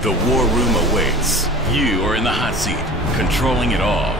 The war room awaits. You are in the hot seat, controlling it all.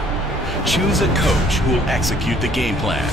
Choose a coach who will execute the game plan.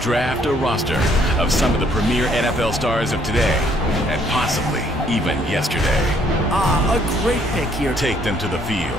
Draft a roster of some of the premier NFL stars of today, and possibly even yesterday. Ah, a great pick here. Take them to the field,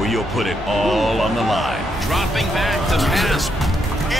where you'll put it all on the line. Dropping back to pass,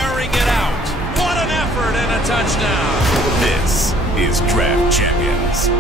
airing it out. What an effort and a touchdown. This is Draft Champions.